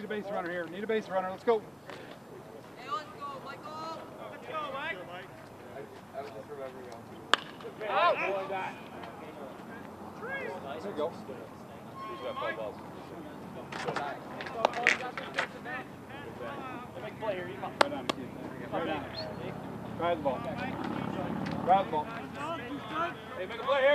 Need a base runner here. Need a base runner. Let's go.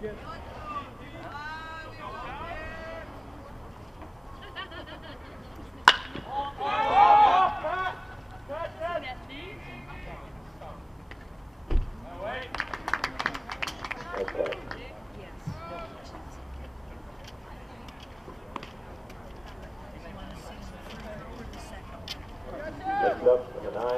Get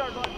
start line,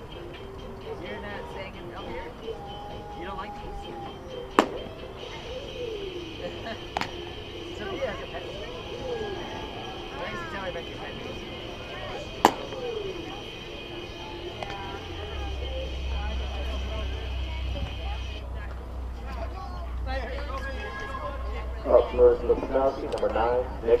number nine, Nick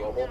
Rommel.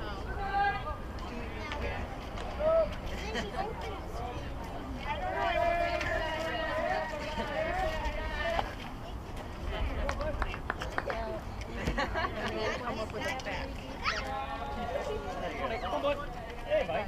Hey, Mike.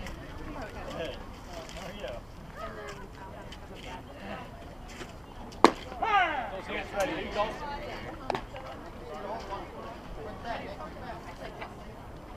Good. How are you? Those hands ready, here you go.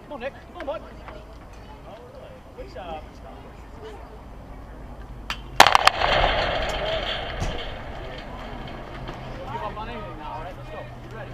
Come on, Nick. Come on, bud. Which, uh, Give up on anything now, all right? Let's go. You ready?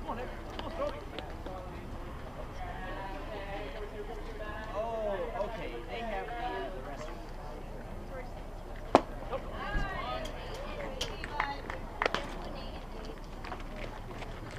Come on, Nick. Come on, throw. oh, okay. They have the, uh, the restroom.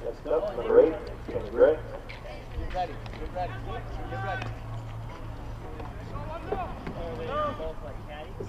Next up, number eight, Kenny Gray. Get ready. Get ready. Get ready. Are they both like caddies?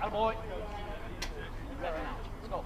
Attaboy. You got it right now. Let's go.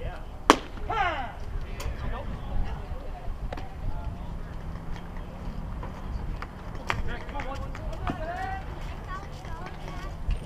Yeah.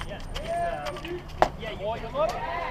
Yeah. It's, uh, yeah,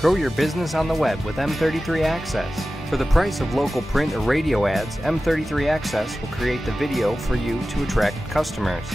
Grow your business on the web with M33 Access. For the price of local print or radio ads, M33 Access will create the video for you to attract customers.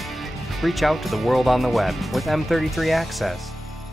Reach out to the world on the web with M33 Access.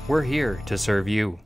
We're here to serve you.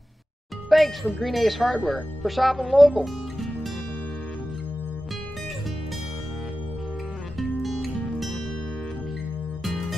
Thanks from Green Ace Hardware for shopping local.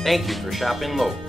Thank you for shopping local.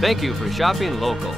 Thank you for shopping local.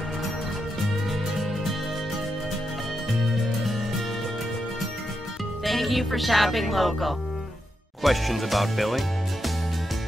Thank you for shopping local. Questions about billing?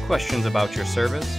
Questions about your service?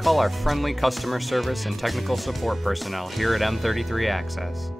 Call our friendly customer service and technical support personnel here at M33 Access.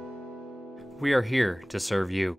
We are here to serve you.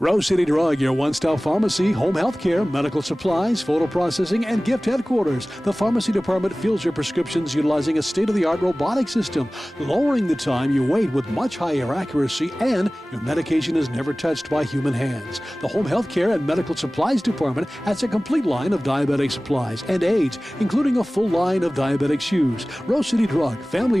Rose City Drug, your one stop pharmacy, home health care, medical supplies, photo processing, and gift headquarters. The pharmacy department fills your prescriptions utilizing a state of the art robotic system, lowering the time you wait with much higher accuracy, and your medication is never touched by human hands. The home health care and medical supplies department has a complete line of diabetic supplies and aids, including a full line of diabetic shoes. Rose City Drug, family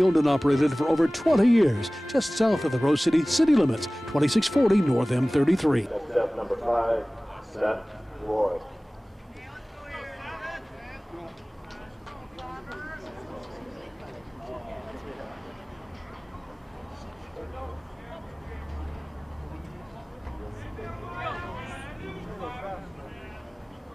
owned and operated for over 20 years, just south of the Rose City city limits, 2640 North M33. Up, number five, Seth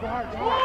hard, go hard, go hard.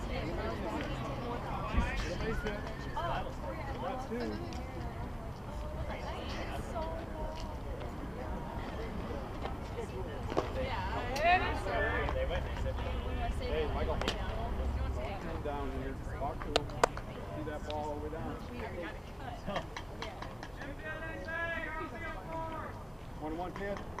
110.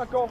Come on, go.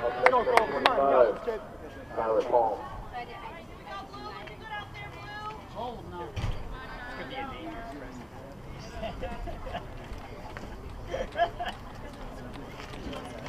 Up Go, next, go, number come on, go, 25, kid. Tyler Palm. Could be a dangerous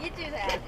You do that.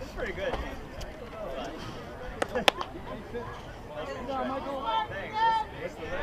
It's pretty good. Thanks.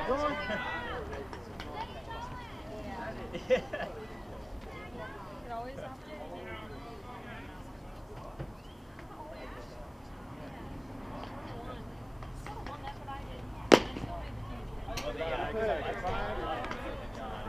What's the Yeah.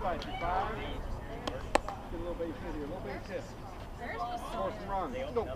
Five, five. Get a little base hit here, a little base hit. Score some runs. Let's go.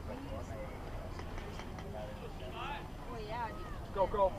Go, go.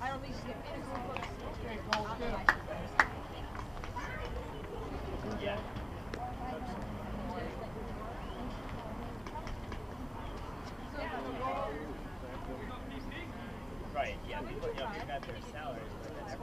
I don't think she's gonna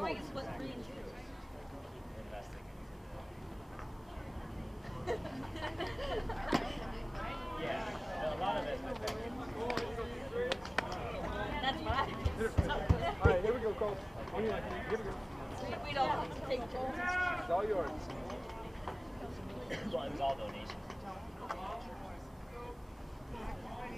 Right, yeah,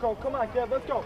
go. Come on, Kev. Let's go.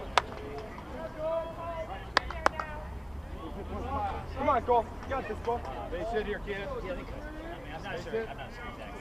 Come on, Cole. You got this, Cole. They sit here, kid. I'm not sure. I'm not sure exactly.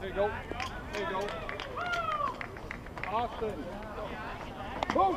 There you go. There you go. Austin. Move.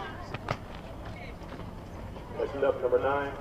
Listen up, number nine.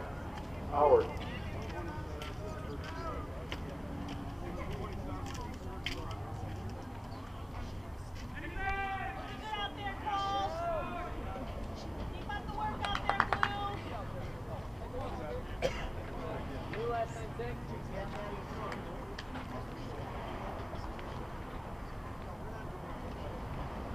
Howard.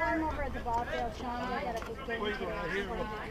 I'm over at the ball field. Sean, we got a big game.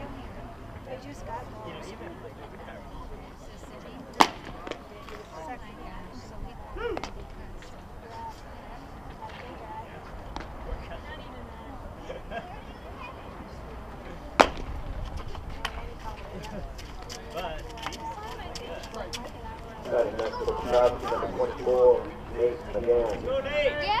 Vô đi. Yeah.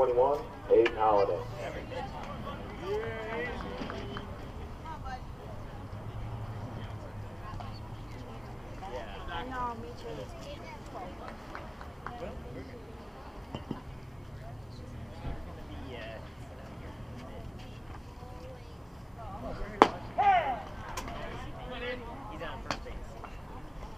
2021, Aiden Holiday.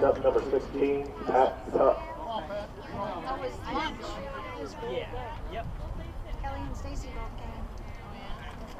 next up, number 16, Pat Tuck. Yeah, yep. Kelly and Stacy both came.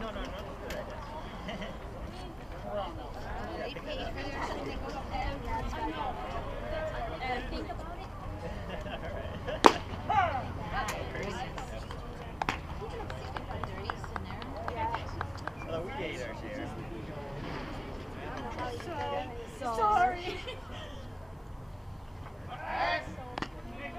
No, no, no.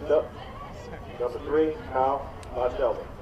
Next up, number three, Kyle Bostelman.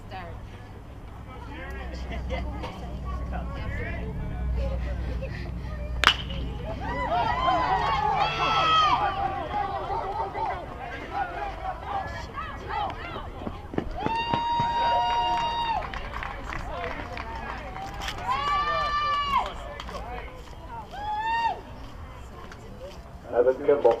tiempo.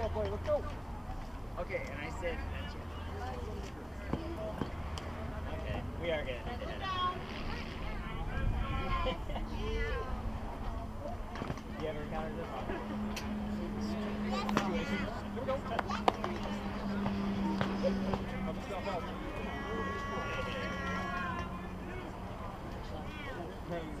You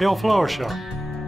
Hale Flower Shop.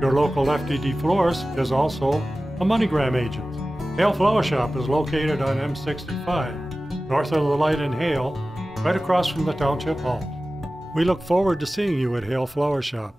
Your local FTD florist is also a MoneyGram agent. Hale Flower Shop is located on M65, north of the light in Hale, right across from the Township Hall. We look forward to seeing you at Hale Flower Shop.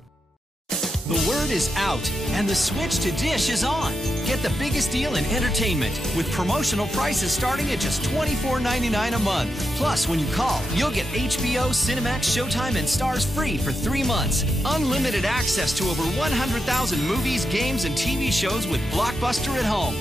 The word is out, and the switch to Dish is on. Get the biggest deal in entertainment with promotional prices starting at just $24.99 a month. Plus, when you call, you'll get HBO, Cinemax, Showtime, and Stars free for three months. Unlimited access to over 100,000 movies, games, and TV shows with Blockbuster at home.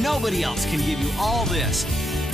Nobody else can give you all this.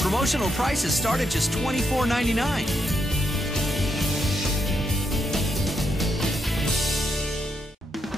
Promotional prices start at just $24.99.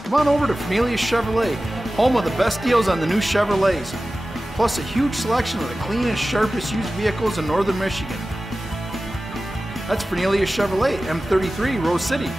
Come on over to Familia Chevrolet home of the best deals on the new Chevrolets, plus a huge selection of the cleanest, sharpest used vehicles in northern Michigan. That's Cornelia Chevrolet, M33, Rose City,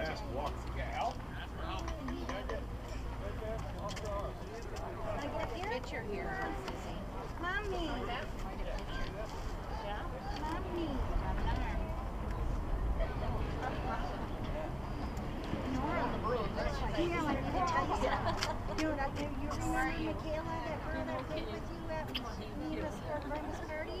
that new, you remember Michaela, that girl that played with you at Mima's, or Mima's party?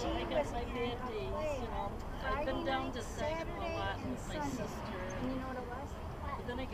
She was at play down night, Saturday, and Sunday. And you know what it was?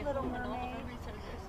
Little Mermaid.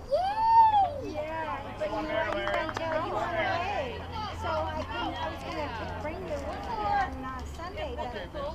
Yay! Yeah, but you know, you can tell you were away. So I think I was going to bring you work here on uh, Sunday that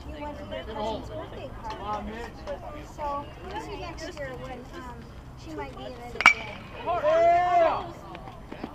you went to your cousin's birthday party. So maybe next year when, um, she might be in it again. Yeah.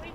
We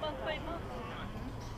month by month.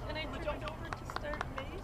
And I jumped over to start May's.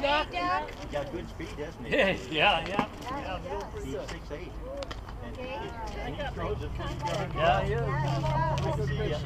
He's got Hello, Doc. he's Got good speed, doesn't he? Yeah, yeah, yeah. yeah. He's six eight. And he, and he throws it pretty darn Yeah, he well. is. Good to see ya.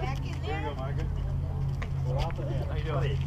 Back in There you go, Margaret. Go off of. How you doing?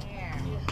There.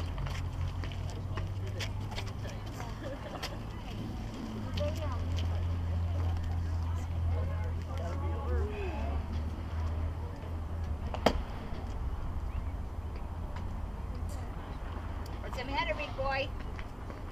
What's the matter, big boy?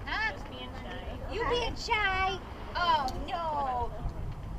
Huh? being shy. You being shy? Oh no!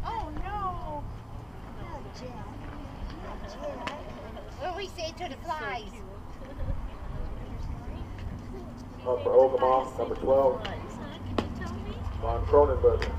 Oh no! Oh, Jen. Oh, Jen. What do we say to the flies? Up for Ogemaw, number 12, Von Cronenberger.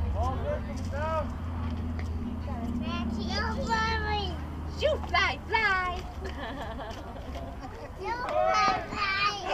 Shoot, fly, fly!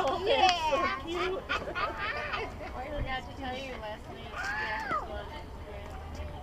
Oh, yeah. that's so cute. I forgot to tell you last night. Jack was on Instagram.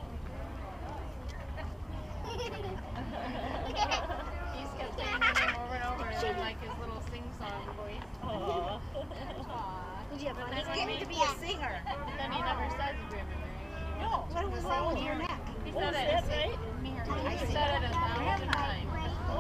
He's kept saying his name over and over in like his little sing-song voice. Aw. Did you have He's getting to be a singer. Then he never says Grammy No, what was wrong with your neck? He said was it. that, He right? said it a thousand times.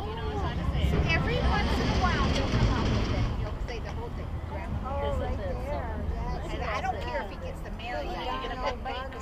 You know how to say it. Every once in a while, he'll come out with it. He'll say the whole thing. Grandma. Oh, right there. And I don't care if he gets the mail yet. Did you get a big bite?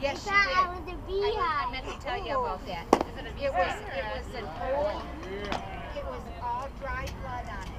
Yes, she I did. thought it was a beehive. I, I meant to tell you about that. Is it a It was, it was an old, it was all dry blood on it.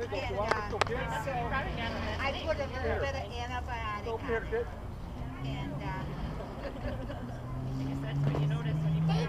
And, uh, so I put a little bit of antibiotic on it. And, uh, that's what you notice when you put it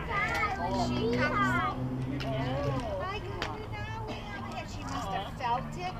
she comes, I got it now, and she must have felt it.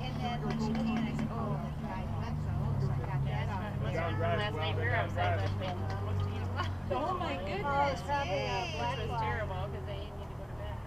And then when she came, I said, oh, blood cells, so I got that off. Last night we were outside last night. almost eight o'clock. Oh my goodness, yay. Which was terrible because they need to go to bed.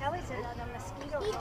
Kelly said the mosquitoes He- he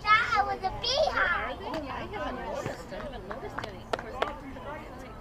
thought I was a beehive. Oh, I haven't noticed. I haven't noticed any.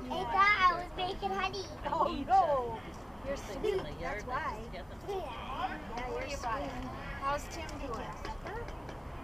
I thought I was making honey. Oh no, you're sweet. That's why. get. Yeah, you're sweet. How's Tim doing?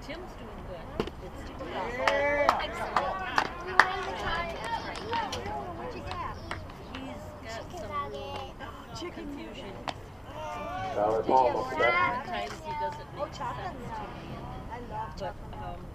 Tim's doing good. It's Yeah. Excellent. What you got? He's got some Chicken confusion. Tyler Palmer, Sometimes he doesn't Oh, make sense to milk. me. I love But chocolate um,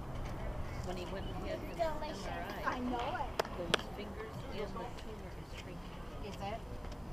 when he went and had his MRI, I know it. those fingers in the tumor is shrinking. Is it?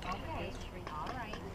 Okay. It's shrinking. All right.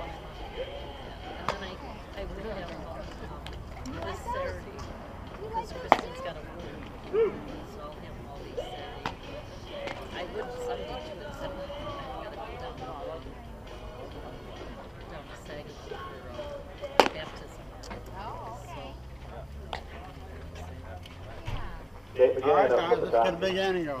A top. big inning going. Come on, start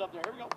Up there. Here we go.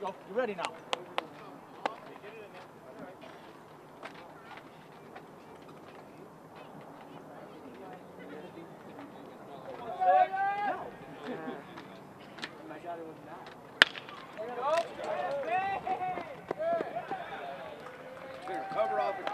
Go. You ready now? Cover off it.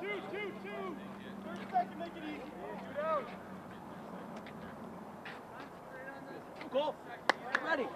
Two, two, two. Thirty seconds, make it easy. Two down. Cool. Ready.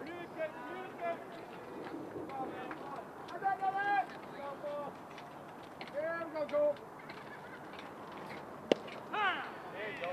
Communicate, communicate. There we go, go. There you go.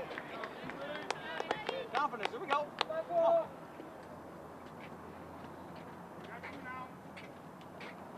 Confidence, here we go. Come on.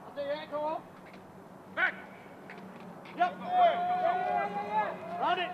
I'll take your ankle off. Back. Yep. Round it.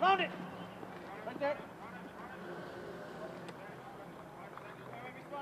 Round it. Right there. Maybe spot out there, Tuck. Hey, all right. Hey, two down. Two, take it off. Come on. Strike.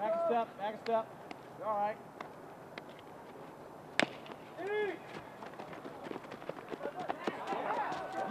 Back a step, back a step. All right.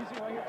Easy right here.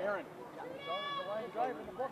Aaron. The line drive in the book,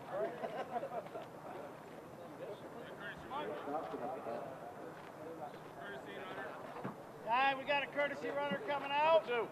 Guy, we got a courtesy runner coming out. Two.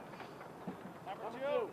Number two.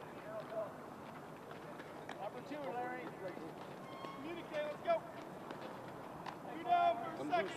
Number two, Larry. Communicate, let's go. Two down for a second.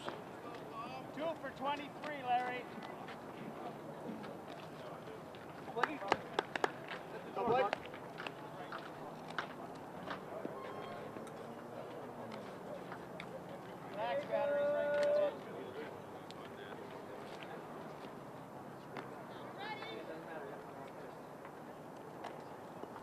Two for 23, Larry. Blakey. Go, Blake. Max batteries right there.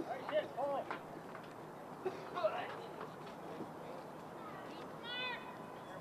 Right, hit, hold.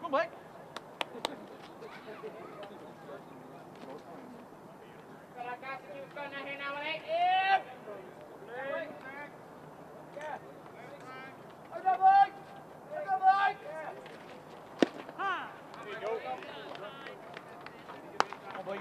Come on, Blake.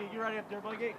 Come on, Blakey,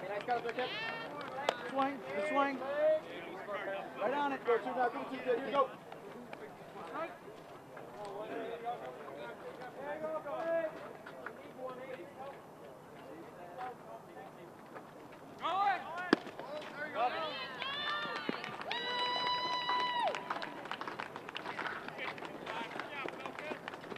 get right up there, Blakey. Swing, good swing. Right on it. Go two now, go two, good. Here you go.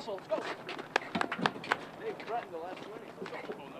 Hustle, let's go. They threatened the last winning.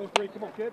Go three. Come on, kid.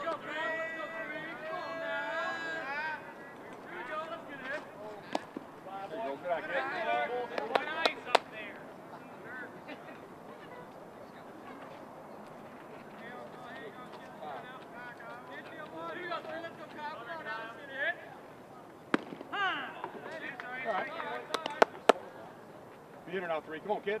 Three. Come on, kid.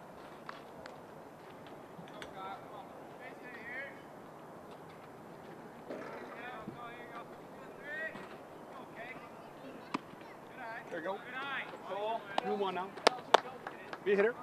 There you go. Two one now. Hitter.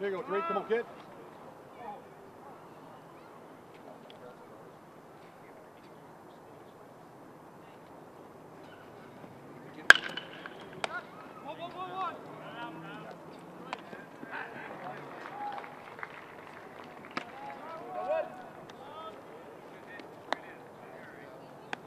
There you go, three. Come on, kid.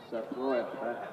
Set throw after that.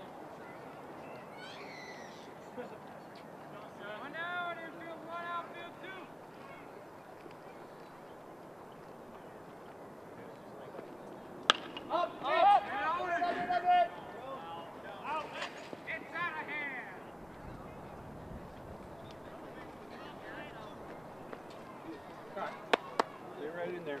Stay right in there.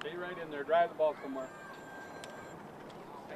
Stay right in there. Drive the ball somewhere.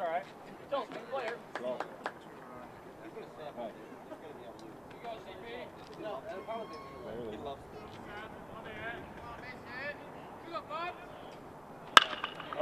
All right. Don't, player. Slow.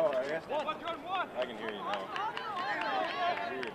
Oh, yeah. I can hear you now. That's weird.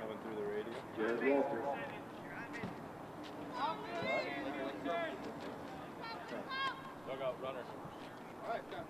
Coming through the radio. Jared Walters. Dugout runner. All right, done.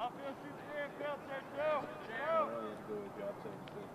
Outfield, shoot three, infield, take two. Oh, Two. yeah, do a job setting too.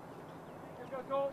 Here goes goal.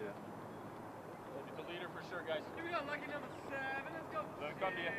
Yeah. Get the leader for sure, guys. Here we go, lucky number seven. Let's go. Let it come to you.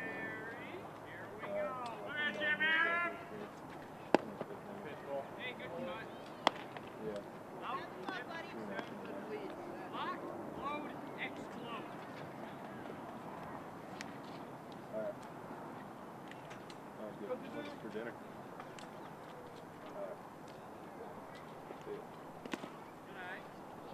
Here we go. Look at you, man. Pitch. Hey, good cut. Yeah. Out. Lock, load, explode. All right. All right, good. What's for dinner? All right.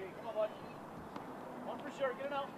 See ya. Come on, bud. One for sure. Get him out.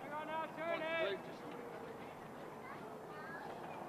Hang on now, turn it. Yeah, lucky number seven. Let's go, Jerry. Come on now.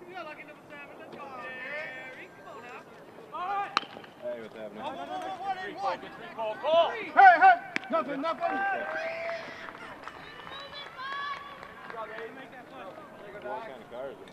On. Hey, what's happening? Oh, one one. Three, call, call. Hey, hey! Nothing, nothing! What kind of car is it?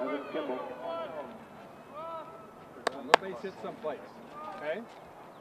Evan Kimball. No someplace. Okay?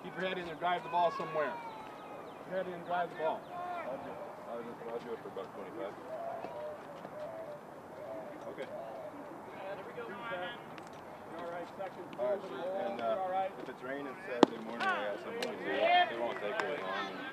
Keep your head in there, drive the ball somewhere. Keep your head in and drive the ball. I'll do, I'll do, I'll do it for about 25. Okay. All right, second. All right, sure. And uh, all right. if it's raining Saturday morning, I got somebody to do it. It won't take very long. And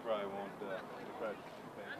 probably won't. Uh, probably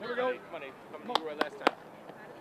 Here we go. Come on, Nate. Come on, you last time.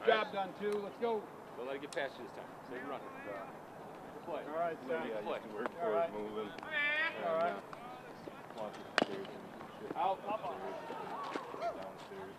Job done too. Let's go. Don't let it get past you this time. Stay running. Uh, Play. All right, Sam. Maybe I used to work for right. moving. All right. Uh, lots of stairs and shit. Out. Downstairs.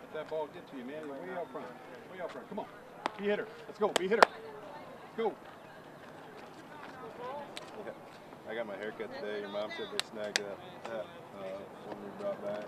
Let that ball get to you, man. Way out front. Way out front. Come on. Be hitter. Let's go. Be hitter. Let's go. I got my haircut today. Your mom said they snagged that, that uh, one we brought back.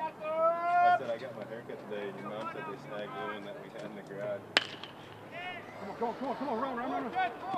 I said I got my haircut today, your mom said they snagged the one that we had in the garage. Come on, come on, come on, come on. Run, run, run.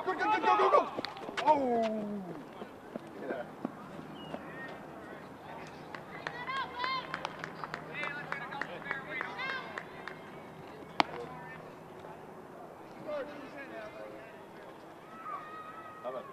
Good, good, good. Go, go, go. Oh. Yeah.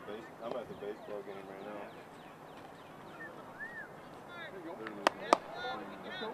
base, I'm at the baseball game right now. They're losing. Let's go.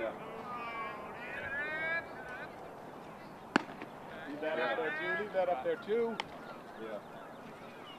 Yeah. Leave that up there too. Leave that up there too. Yeah.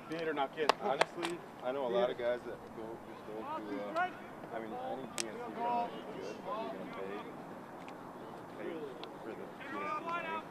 Theater now, kids. Honestly, I know a lot of guys that go just go to. Uh, I mean, any GNC is good, but you're gonna pay pay for the GNC name.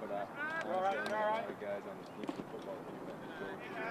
But I, honestly, I know a lot of guys on the team, the football team, that just go to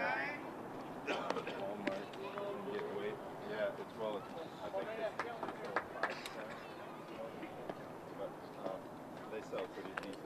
uh, Walmart and get weight. Yeah, it's well, it's, I think it's, it's well five percent. But um, they sell pretty decent whey protein. It's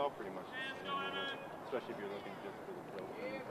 all pretty much the same, really, especially if you're looking just for the protein.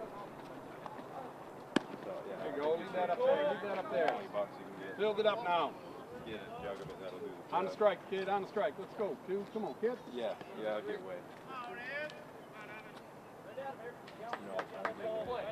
So, yeah, There you go. Leave that up there. Leave that up there. 20 bucks you can get. Build it up now. Get a jug of it, that'll do the On the strike, kid. On the strike. Let's go. Two. Come on, kid. Yeah, yeah, I'll get weight. No, I'll get weight.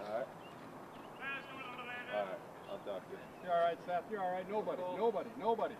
Alright. Alright, I'll talk to you. You're all right, Seth. You're all right. Nobody. Nobody. Nobody.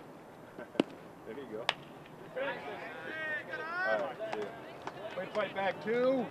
There you go. Alright, see ya. Wait, fight back two.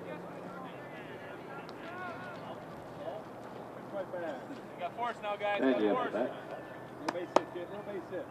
Wait, fight back. You got force now, guys. Thank got you. force. No base hit, kid. No base hit.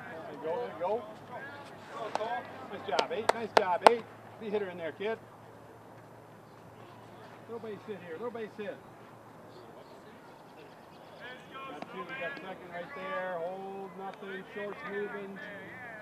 There you go. There you go. Nice job, job, eight. Be hitter in there, kid. No base hit here. No base hit. Got two. Got second right there. Hold. Nothing. Shorts moving.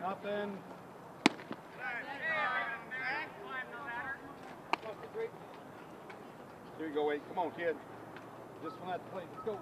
Nothing. Here you go, eight. Come on, kid. Just from that plate. Let's go.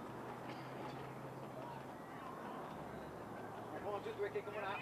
Come on, just Ricky. Come on out.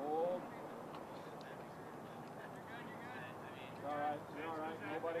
Hold. All right. You're all right. Nobody.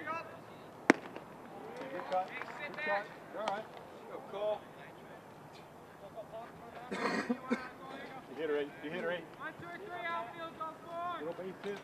Good cut. Good cut. You're all right. Go, call. you hit her eight. You hit her eight. One, two, three, outfield, go score. Little base hit.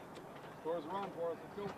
Scores a run for us. Let's go.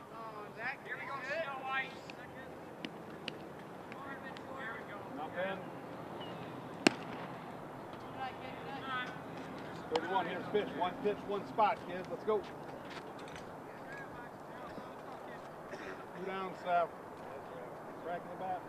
Zach, here we go, snow white. Nothing. 31 here's pitch. One pitch, one spot, kids. Let's go. Two down, Seth. Crack in the bat.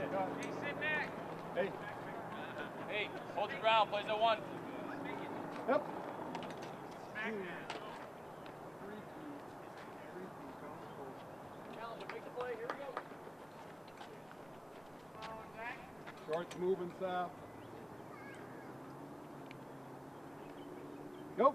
Hey, sit back. Hey. Hey, hold your ground, plays at one. Yep. Shorts moving south. Go.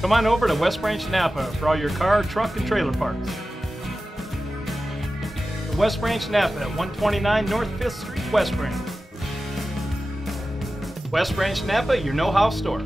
Come on over to West Branch Napa for all your car, truck, and trailer parts. The West Branch Napa at 129 North 5th Street, West Branch. West Branch Napa, your know-how store.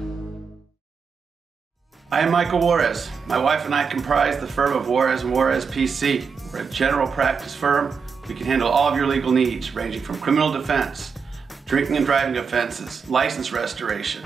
I am Michael Juarez. My wife and I comprise the firm of Juarez Juarez PC. We're a general practice firm. We can handle all of your legal needs, ranging from criminal defense, drinking and driving offenses, license restoration.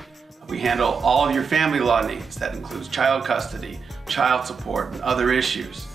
We handle all of your family law needs. That includes child custody, child support, and other issues.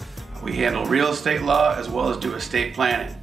We handle real estate law as well as do estate planning.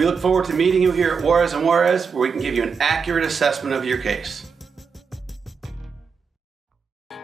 We look forward to meeting you here at Juarez and Juarez, where we can give you an accurate assessment of your case.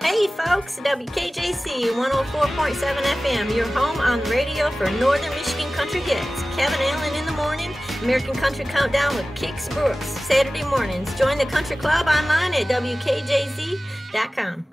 Hey folks, WKJC 104.7 FM, your home on the radio for Northern Michigan country hits. Kevin Allen in the morning, American Country Countdown with Kix Brooks, Saturday mornings. Join the country club online at WKJC.com.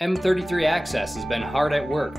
M33 Access has been hard at work,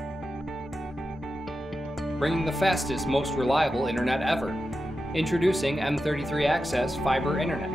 bringing the fastest, most reliable internet ever. Introducing M33 Access Fiber Internet.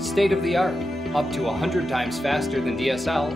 State of the art, up to 100 times faster than DSL,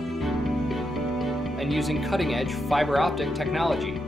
and using cutting edge fiber optic technology.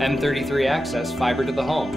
M33 Access Fiber to the Home.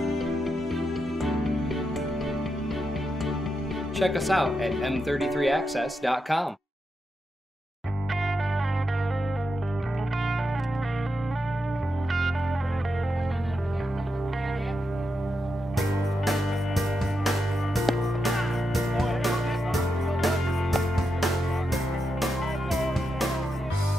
Check us out at m33access.com.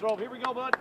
Here we go, bud.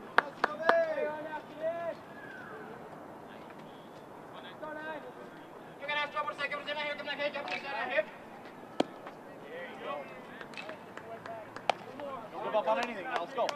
Don't give up on anything. Now let's go.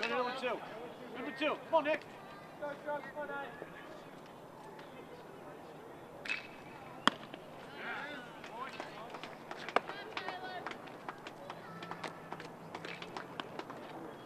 Good number two. Number two. Come on, Nick.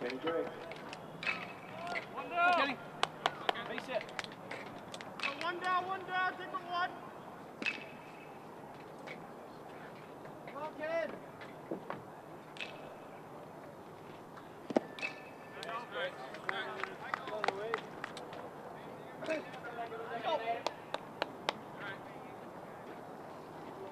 Kenny Gray. One down. Kenny. Base hit. One down, one down. Take the one. Come on, Ken.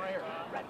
Right here. Red.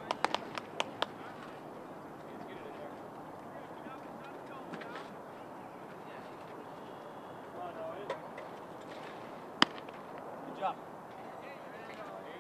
Good job.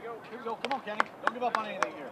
Here go. Come on, Kenny. Don't give up on anything here.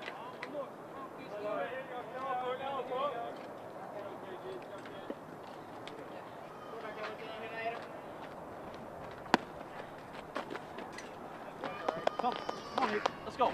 Come, come on, Let's go.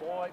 Boy.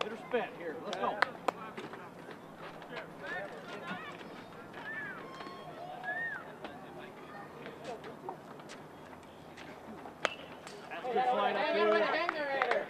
Get her spin. Here, let's go. That's a good fight up there.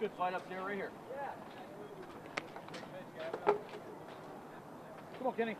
Good fight up there, right here. Yeah. Come on, Kenny.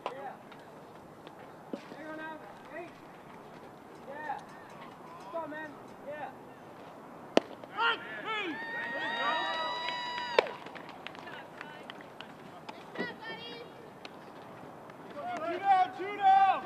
Two down, two down.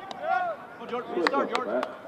Come on, Jordan. Restart, Jordan.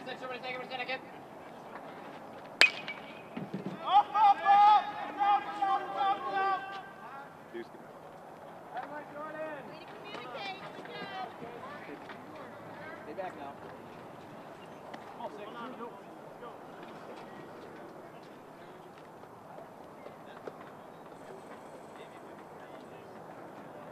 Stay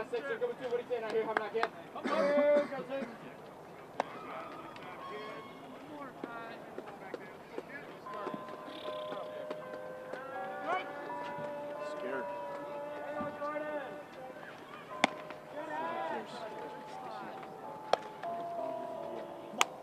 Go now, six. Go two. What do you say now? Here, have not yet. Scared.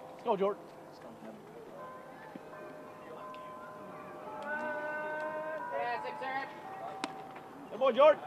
Let's go, Jordan. Good boy, Jordan.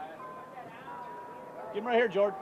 Him right here, Jordan.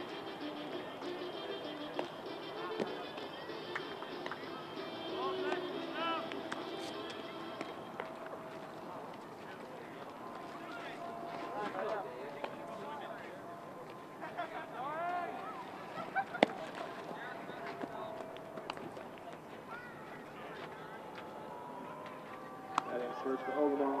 First for Ogemaw.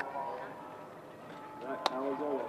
Back Alazola.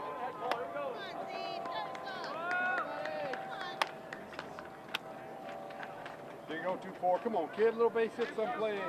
There you go, 2-4. Come on, kid. Little base hit someplace.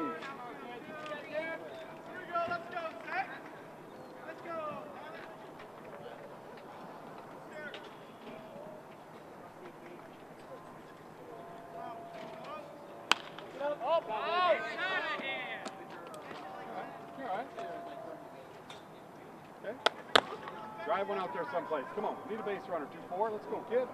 Need a base runner, 2-4. Let's go, kid.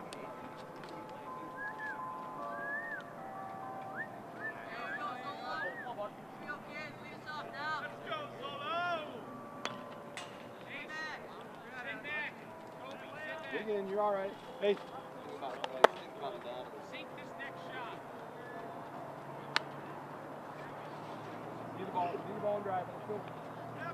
You're all right. Hey,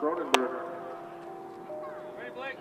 Cronenberg. Ready, Blake?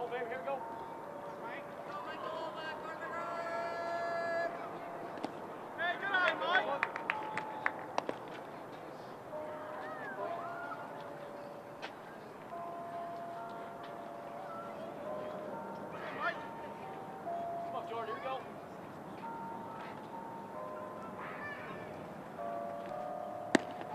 Oh, here we go.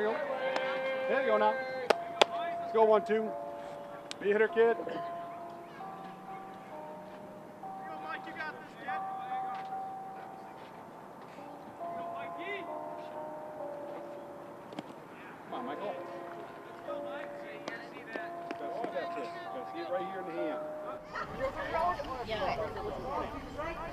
we go. There you go now. Let's go, one, two. Be a hitter, kid.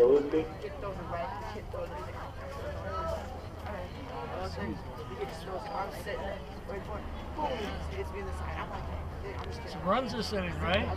Gillespie? Some runs this inning, right?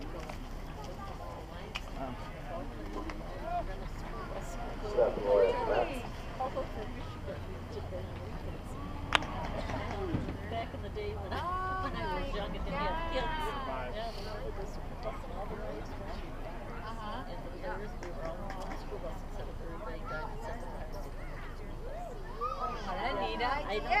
I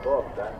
adota né?